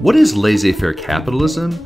What is laissez faire capitalism,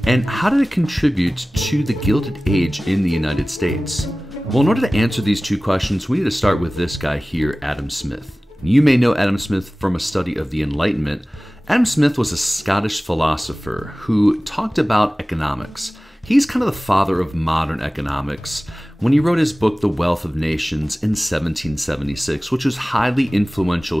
and how did it contribute to the Gilded Age in the United States? Well, in order to answer these two questions, we need to start with this guy here, Adam Smith. You may know Adam Smith from a study of the Enlightenment. Adam Smith was a Scottish philosopher who talked about economics. He's kind of the father of modern economics when he wrote his book, The Wealth of Nations, in 1776, which was highly influential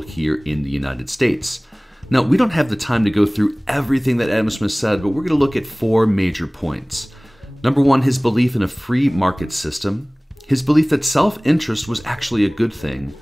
here in the United States. Now, we don't have the time to go through everything that Adam Smith said, but we're going to look at four major points. Number one, his belief in a free market system, his belief that self interest was actually a good thing,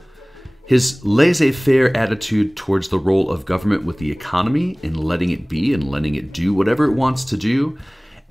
his laissez faire attitude towards the role of government with the economy and letting it be and letting it do whatever it wants to do,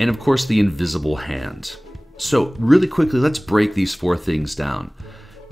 and of course, the invisible hand. So, really quickly, let's break these four things down.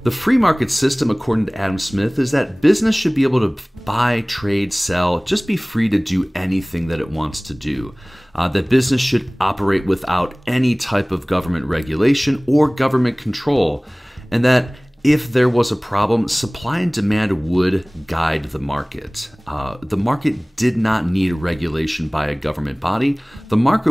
The free market system, according to Adam Smith, is that business should be able to buy, trade, sell, just be free to do anything that it wants to do. Uh, that business should operate without any type of government regulation or government control. And that if there was a problem, supply and demand would guide the market. Uh, the market did not need regulation by a government body, the market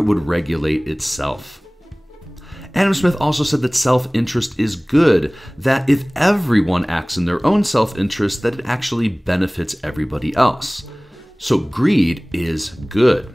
would regulate itself. Adam Smith also said that self interest is good, that if everyone acts in their own self interest, that it actually benefits everybody else. So greed is good.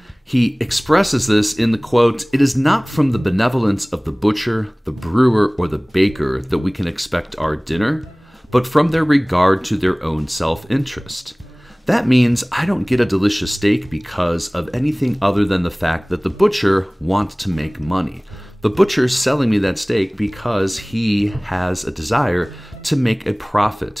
He expresses this in the quote It is not from the benevolence of the butcher, the brewer, or the baker that we can expect our dinner, but from their regard to their own self interest. That means I don't get a delicious steak because of anything other than the fact that the butcher wants to make money. The butcher's selling me that steak because he has a desire to make a profit.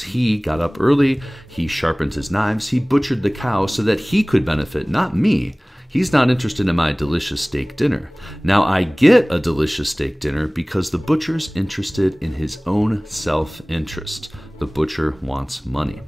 He got up early, he sharpened his knives, he butchered the cow so that he could benefit, not me. He's not interested in my delicious steak dinner. Now I get a delicious steak dinner because the butcher's interested in his own self interest. The butcher wants money.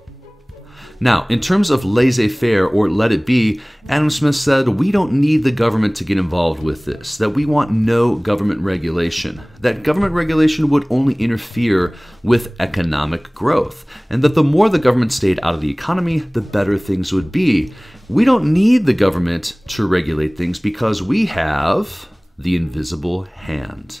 Now, in terms of laissez faire or let it be, Adam Smith said we don't need the government to get involved with this, that we want no government regulation, that government regulation would only interfere with economic growth, and that the more the government stayed out of the economy, the better things would be. We don't need the government to regulate things because we have the invisible hand.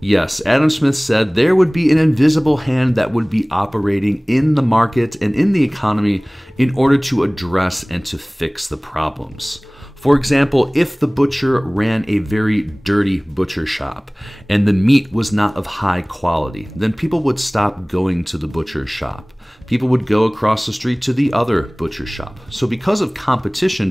Yes, Adam Smith said there would be an invisible hand that would be operating in the market and in the economy in order to address and to fix the problems. For example, if the butcher ran a very dirty butcher shop and the meat was not of high quality, then people would stop going to the butcher shop people would go across the street to the other butcher shop. So, because of competition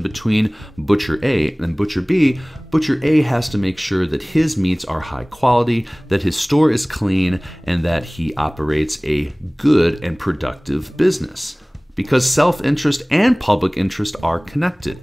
between Butcher A and Butcher B, Butcher A has to make sure that his meats are high quality, that his store is clean, and that he operates a good and productive business. Because self interest and public interest are connected.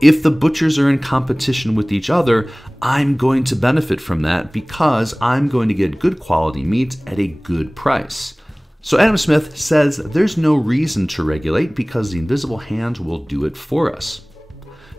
If the butchers are in competition with each other, I'm going to benefit from that because I'm going to get good quality meat at a good price. So Adam Smith says there's no reason to regulate because the invisible hand will do it for us.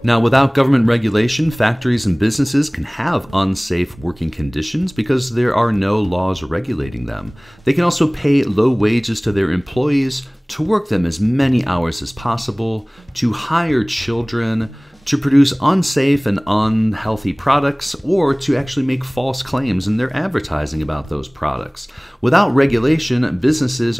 Now, without government regulation, factories and businesses can have unsafe working conditions because there are no laws regulating them. They can also pay low wages to their employees, to work them as many hours as possible, to hire children, to produce unsafe and unhealthy products or to actually make false claims in their advertising about those products. Without regulation, businesses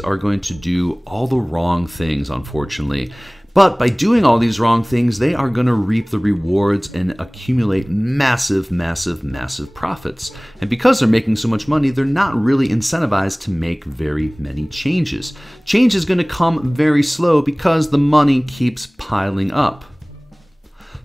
are going to do all the wrong things, unfortunately. But by doing all these wrong things, they are going to reap the rewards and accumulate massive, massive, massive profits. And because they're making so much money, they're not really incentivized to make very many changes. Change is going to come very slow because the money keeps piling up.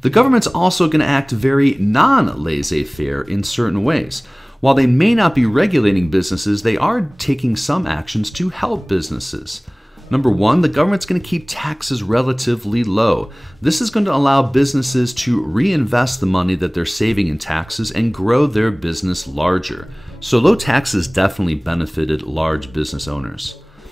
The government's also going to act very non laissez faire in certain ways. While they may not be regulating businesses, they are taking some actions to help businesses. Number one, the government's going to keep taxes relatively low. This is going to allow businesses to reinvest the money that they're saving in taxes and grow their business larger. So, low taxes definitely benefited large business owners.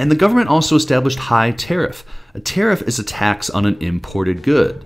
And the government also established high tariff. A tariff is a tax on an imported good.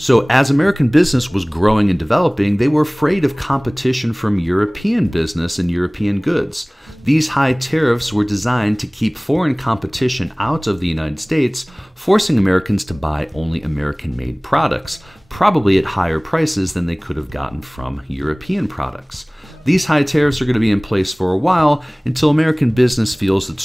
So, as American business was growing and developing, they were afraid of competition from European business and European goods. These high tariffs were designed to keep foreign competition out of the United States, forcing Americans to buy only American made products, probably at higher prices than they could have gotten from European products. These high tariffs are going to be in place for a while until American business feels it's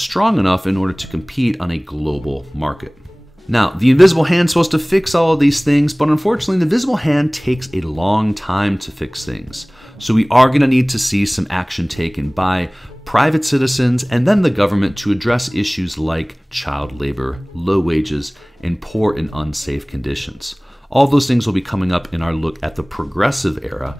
strong enough in order to compete on a global market. Now, the invisible hand's supposed to fix all of these things, but unfortunately, the invisible hand takes a long time to fix things. So we are going to need to see some action taken by private citizens and then the government to address issues like child labor, low wages, and poor and unsafe conditions. All those things will be coming up in our look at the progressive era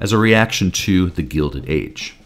as a reaction to the Gilded Age.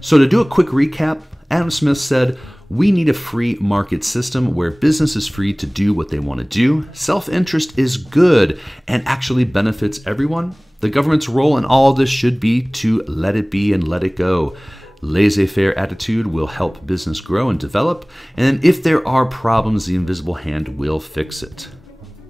So, to do a quick recap, Adam Smith said, we need a free market system where business is free to do what they want to do. Self interest is good and actually benefits everyone. The government's role in all this should be to let it be and let it go. Laissez faire attitude will help business grow and develop, and if there are problems, the invisible hand will fix it.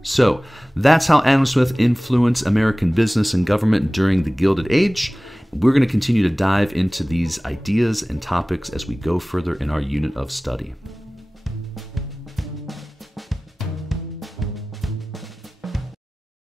So, that's how Adam Smith influenced American business and government during the Gilded Age. We're going to continue to dive into these ideas and topics as we go further in our unit of study.